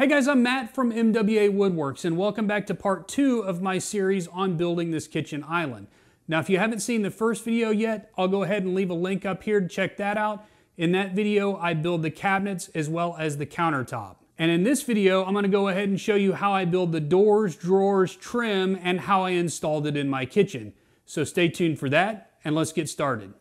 Hey guys, I'm Matt from MWA Woodworks and welcome back to part two of my series on building this kitchen island. Now if you haven't seen the first video yet, I'll go ahead and leave a link up here to check that out. In that video, I build the cabinets as well as the countertop. And in this video, I'm gonna go ahead and show you how I build the doors, drawers, trim, and how I installed it in my kitchen. So stay tuned for that, and let's get started.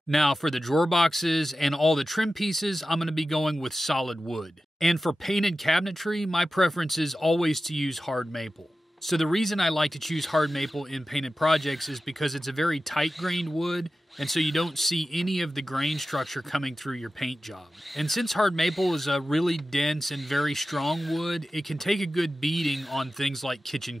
Now for the drawer boxes and all the trim pieces, I'm going to be going with solid wood. And for painted cabinetry, my preference is always to use hard maple. So the reason I like to choose hard maple in painted projects is because it's a very tight grained wood and so you don't see any of the grain structure coming through your paint job. And since hard maple is a really dense and very strong wood, it can take a good beating on things like kitchen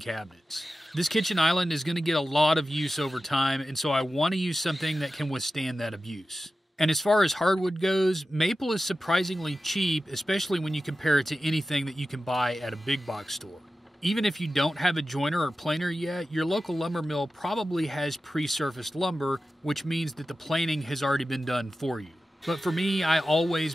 cabinets. This kitchen island is going to get a lot of use over time, and so I want to use something that can withstand that abuse. And as far as hardwood goes, maple is surprisingly cheap, especially when you compare it to anything that you can buy at a big box store. Even if you don't have a jointer or planer yet, your local lumber mill probably has pre-surfaced lumber, which means that the planing has already been done for you. But for me, I always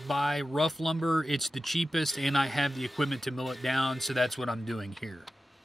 buy rough lumber. It's the cheapest and I have the equipment to mill it down, so that's what I'm doing here.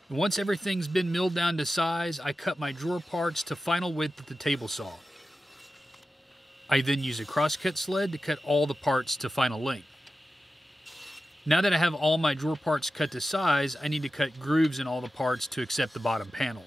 Once everything's been milled down to size, I cut my drawer parts to final width at the table saw. I then use a crosscut sled to cut all the parts to final length. Now that I have all my drawer parts cut to size, I need to cut grooves in all the parts to accept the bottom panel.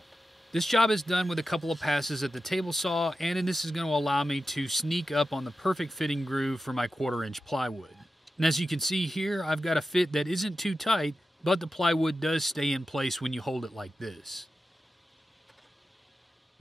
This job is done with a couple of passes at the table saw, and this is going to allow me to sneak up on the perfect fitting groove for my quarter inch plywood. And as you can see here, I've got a fit that isn't too tight, but the plywood does stay in place when you hold it like this.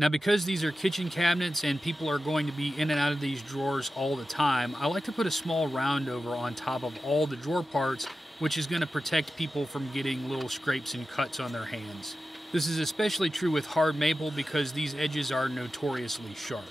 Now because these are kitchen cabinets and people are going to be in and out of these drawers all the time, I like to put a small round over on top of all the drawer parts, which is going to protect people from getting little scrapes and cuts on their hands. This is especially true with hard maple because these edges are notoriously sharp.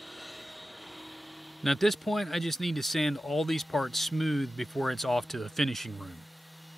Now at this point, I just need to sand all these parts smooth before it's off to the finishing room.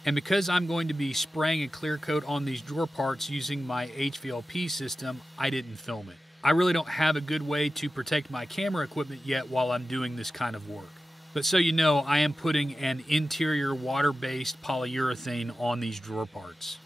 And because I'm going to be spraying a clear coat on these drawer parts using my HVLP system, I didn't film it. I really don't have a good way to protect my camera equipment yet while I'm doing this kind of work. But so you know, I am putting an interior water-based polyurethane on these drawer parts.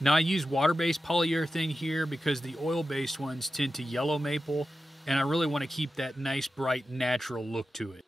Now I use water-based polyurethane here because the oil-based ones tend to yellow maple and I really want to keep that nice bright natural look to it.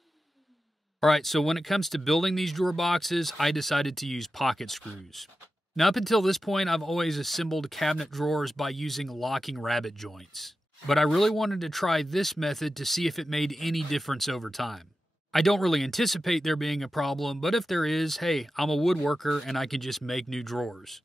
All right, so when it comes to building these drawer boxes, I decided to use pocket screws. Now, up until this point, I've always assembled cabinet drawers by using locking rabbet joints. But I really wanted to try this method to see if it made any difference over time. I don't really anticipate there being a problem, but if there is, hey, I'm a woodworker and I can just make new drawers.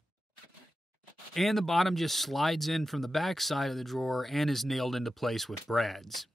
And the bottom just slides in from the back side of the drawer and is nailed into place with brads.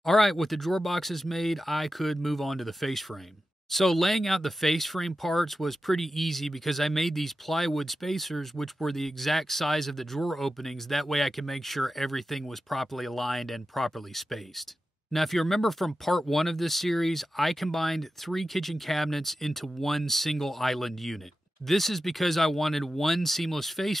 All right, with the drawer boxes made, I could move on to the face frame. So laying out the face frame parts was pretty easy because I made these plywood spacers which were the exact size of the drawer openings. That way I could make sure everything was properly aligned and properly spaced. Now, if you remember from part one of this series, I combined three kitchen cabinets into one single island unit. This is because I wanted one seamless face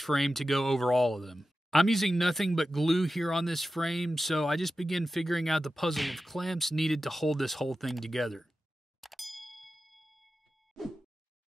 frame to go over all of them. I'm using nothing but glue here on this frame, so I just begin figuring out the puzzle of clamps needed to hold this whole thing together.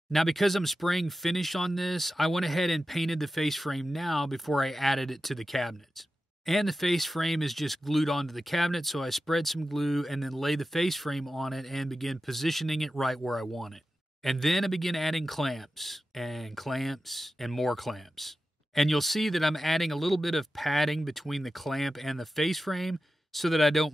Now because I'm spraying finish on this, I went ahead and painted the face frame now before I added it to the cabinets. And the face frame is just glued onto the cabinet, so I spread some glue and then lay the face frame on it and begin positioning it right where I want it. And then I begin adding clamps, and clamps, and more clamps. And you'll see that I'm adding a little bit of padding between the clamp and the face frame so that I don't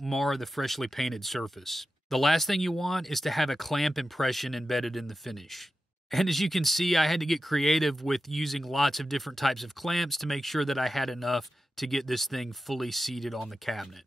mar the freshly painted surface. The last thing you want is to have a clamp impression embedded in the finish. And as you can see, I had to get creative with using lots of different types of clamps to make sure that I had enough to get this thing fully seated on the cabinet.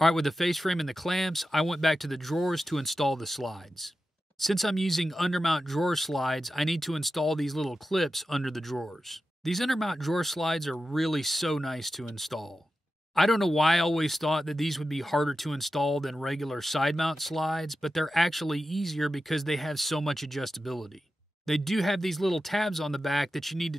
All right, with the face frame and the clamps, I went back to the drawers to install the slides. Since I'm using undermount drawer slides, I need to install these little clips under the drawers. These undermount drawer slides are really so nice to install. I don't know why I always thought that these would be harder to install than regular side mount slides, but they're actually easier because they have so much adjustability. They do have these little tabs on the back that you need to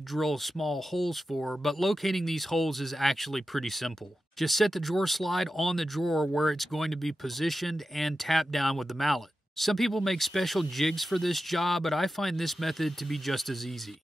drill small holes for, but locating these holes is actually pretty simple. Just set the drawer slide on the drawer where it's going to be positioned and tap down with the mallet. Some people make special jigs for this job, but I find this method to be just as easy.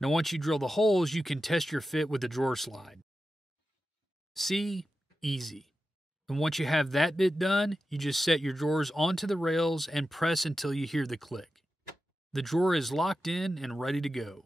Now once you drill the holes, you can test your fit with the drawer slide. See? Easy. And once you have that bit done, you just set your drawers onto the rails and press until you hear the click. The drawer is locked in and ready to go.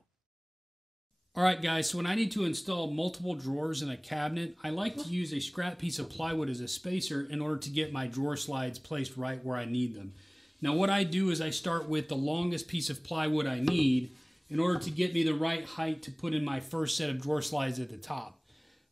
Alright guys, so when I need to install multiple drawers in a cabinet, I like to use a scrap piece of plywood as a spacer in order to get my drawer slides placed right where I need them. Now what I do is I start with the longest piece of plywood I need in order to get me the right height to put in my first set of drawer slides at the top.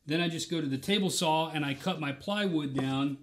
Then I just go to the table saw and I cut my plywood down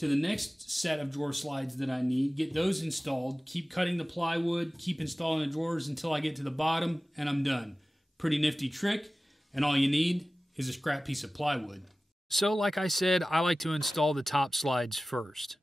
to the next set of drawer slides that I need, get those installed, keep cutting the plywood, keep installing the drawers until I get to the bottom, and I'm done. Pretty nifty trick, and all you need is a scrap piece of plywood. So, like I said, I like to install the top slides first.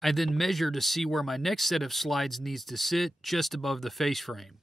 I then measure to see where my next set of slides needs to sit just above the face frame.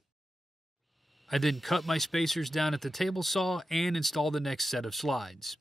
I then cut my spacers down at the table saw and install the next set of slides.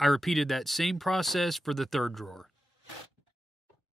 I repeated that same process for the third drawer.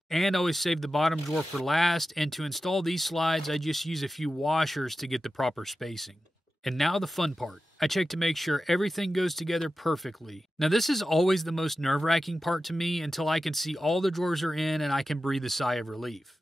And always save the bottom drawer for last, and to install these slides, I just use a few washers to get the proper spacing. And now the fun part. I check to make sure everything goes together perfectly. Now this is always the most nerve-wracking part to me until I can see all the drawers are in and I can breathe a sigh of relief.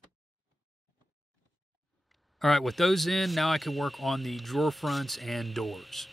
Alright, with those in, now I can work on the drawer fronts and doors.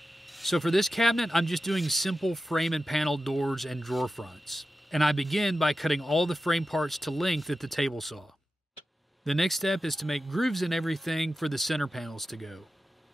So for this cabinet, I'm just doing simple frame and panel doors and drawer fronts. And I begin by cutting all the frame parts to length at the table saw. The next step is to make grooves in everything for the center panels to go.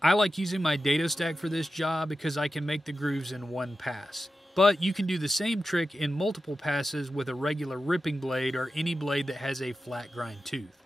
I like using my dado stack for this job because I can make the grooves in one pass. But you can do the same trick in multiple passes with a regular ripping blade or any blade that has a flat grind tooth.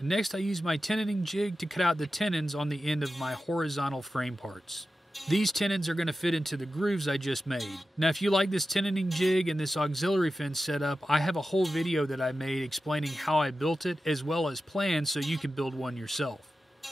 Next I use my tenoning jig to cut out the tenons on the end of my horizontal frame parts. These tenons are going to fit into the grooves I just made. Now if you like this tenoning jig and this auxiliary fence setup, I have a whole video that I made explaining how I built it as well as plans so you can build one yourself.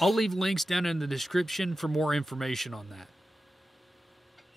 I'll leave links down in the description for more information on that.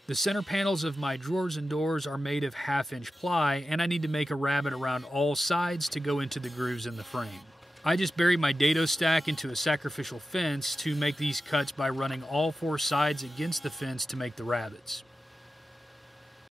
The center panels of my drawers and doors are made of half inch ply and I need to make a rabbet around all sides to go into the grooves in the frame. I just buried my dado stack into a sacrificial fence to make these cuts by running all four sides against the fence to make the rabbets.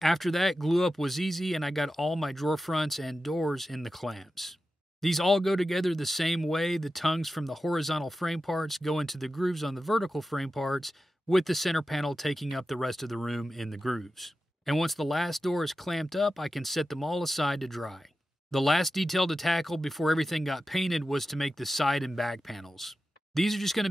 After that, glue up was easy and I got all my drawer fronts and doors in the clamps. These all go together the same way. The tongues from the horizontal frame parts go into the grooves on the vertical frame parts, with the center panel taking up the rest of the room in the grooves. And once the last door is clamped up, I can set them all aside to dry. The last detail to tackle before everything got painted was to make the side and back panels. These are just going to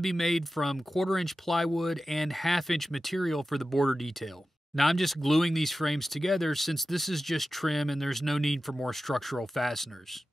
be made from quarter inch plywood and half inch material for the border detail. Now I'm just gluing these frames together since this is just trim and there's no need for more structural fasteners.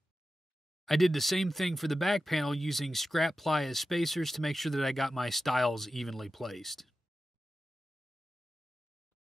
I did the same thing for the back panel using scrap ply as spacers to make sure that I got my stiles evenly placed.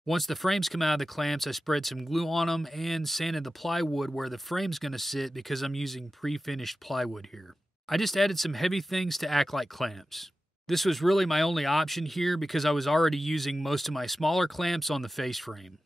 Once the frames come out of the clamps, I spread some glue on them and sanded the plywood where the frame's going to sit because I'm using pre-finished plywood here. I just added some heavy things to act like clamps. This was really my only option here because I was already using most of my smaller clamps on the face frame.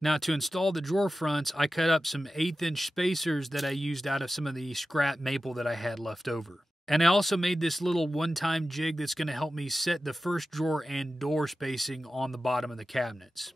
Now to install the drawer fronts, I cut up some 8th inch spacers that I used out of some of the scrap maple that I had left over. And I also made this little one-time jig that's going to help me set the first drawer and door spacing on the bottom of the cabinets.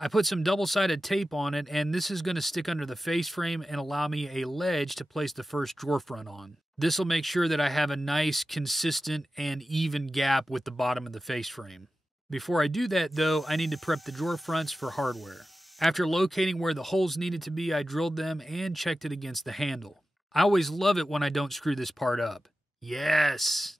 I put some double-sided tape on it and this is going to stick under the face frame and allow me a ledge to place the first drawer front on. This will make sure that I have a nice, consistent, and even gap with the bottom of the face frame. Before I do that though, I need to prep the drawer fronts for hardware. After locating where the holes needed to be, I drilled them and checked it against the handle. I always love it when I don't screw this part up. Yes!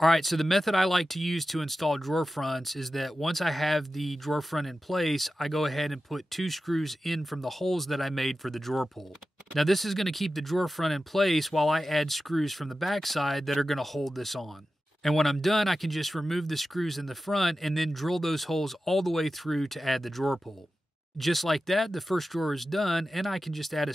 All right, so the method I like to use to install drawer fronts is that once I have the drawer front in place, I go ahead and put two screws in from the holes that I made for the drawer pull. Now this is going to keep the drawer front in place while I add screws from the back side that are going to hold this on. And when I'm done, I can just remove the screws in the front and then drill those holes all the way through to add the drawer pull. Just like that, the first drawer is done and I can just add a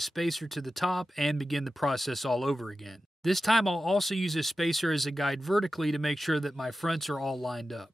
spacer to the top and begin the process all over again. This time I'll also use a spacer as a guide vertically to make sure that my fronts are all lined up.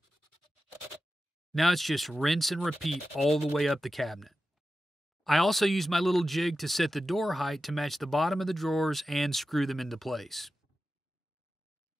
Now it's just rinse and repeat all the way up the cabinet. I also use my little jig to set the door height to match the bottom of the drawers and screw them into place.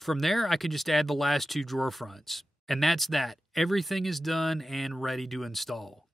From there, I can just add the last two drawer fronts. And that's that. Everything is done and ready to install.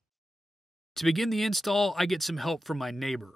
To begin the install, I get some help from my neighbor.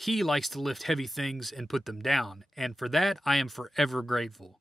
He likes to lift heavy things and put them down, and for that I am forever grateful.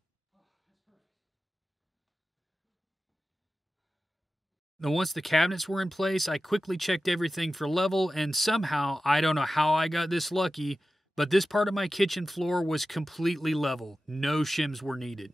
Now, once the cabinets were in place, I quickly checked everything for level, and somehow, I don't know how I got this lucky, but this part of my kitchen floor was completely level. No shims were needed.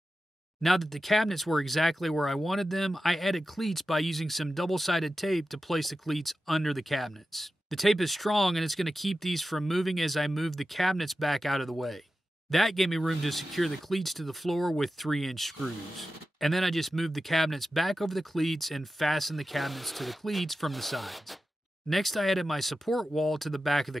Now that the cabinets were exactly where I wanted them, I added cleats by using some double-sided tape to place the cleats under the cabinets. The tape is strong and it's going to keep these from moving as I move the cabinets back out of the way. That gave me room to secure the cleats to the floor with 3-inch screws. And then I just moved the cabinets back over the cleats and fastened the cabinets to the cleats from the sides. Next I added my support wall to the back of the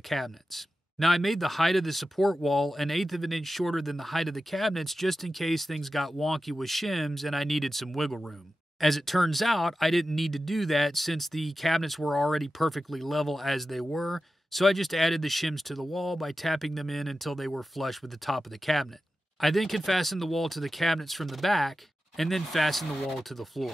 cabinets. Now I made the height of the support wall an eighth of an inch shorter than the height of the cabinets just in case things got wonky with shims and I needed some wiggle room. As it turns out, I didn't need to do that since the cabinets were already perfectly level as they were, so I just added the shims to the wall by tapping them in until they were flush with the top of the cabinet. I then could fasten the wall to the cabinets from the back, and then fasten the wall to the floor.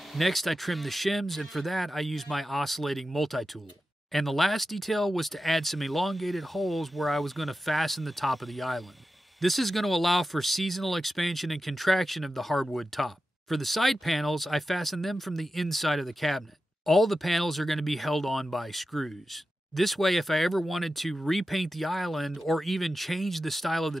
Next, I trimmed the shims, and for that, I used my oscillating multi-tool. And the last detail was to add some elongated holes where I was going to fasten the top of the island. This is going to allow for seasonal expansion and contraction of the hardwood top. For the side panels, I fastened them from the inside of the cabinet. All the panels are going to be held on by screws. This way, if I ever wanted to repaint the island or even change the style of the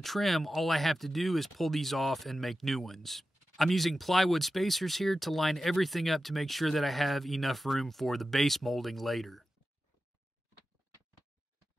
trim, all I have to do is pull these off and make new ones. I'm using plywood spacers here to line everything up to make sure that I have enough room for the base molding later.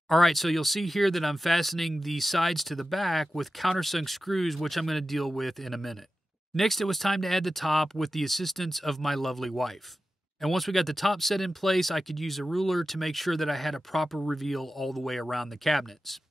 All right, so you'll see here that I'm fastening the sides to the back with countersunk screws, which I'm going to deal with in a minute. Next, it was time to add the top with the assistance of my lovely wife. And once we got the top set in place, I could use a ruler to make sure that I had a proper reveal all the way around the cabinets.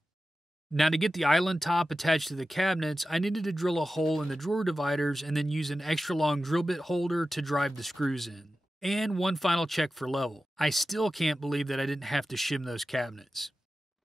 Now to get the island top attached to the cabinets, I needed to drill a hole in the drawer dividers and then use an extra long drill bit holder to drive the screws in. And one final check for level. I still can't believe that I didn't have to shim those cabinets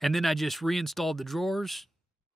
and then I just reinstalled the drawers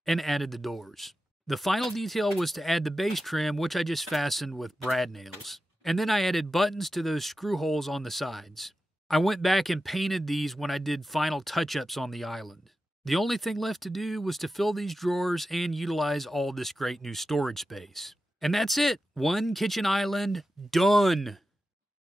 and added the doors. The final detail was to add the base trim, which I just fastened with brad nails. And then I added buttons to those screw holes on the sides. I went back and painted these when I did final touch ups on the island. The only thing left to do was to fill these drawers and utilize all this great new storage space. And that's it. One kitchen island done.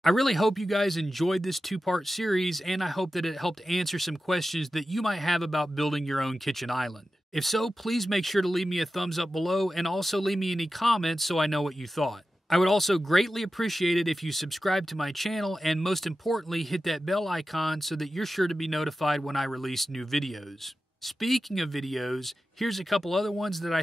I really hope you guys enjoyed this two part series, and I hope that it helped answer some questions that you might have about building your own kitchen island. If so, please make sure to leave me a thumbs up below and also leave me any comments so I know what you thought. I would also greatly appreciate it if you subscribe to my channel and most importantly, hit that bell icon so that you're sure to be notified when I release new videos. Speaking of videos, here's a couple other ones that I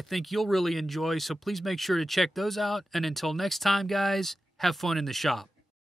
think you'll really enjoy, so please make sure to check those out. And until next time, guys, have fun in the shop.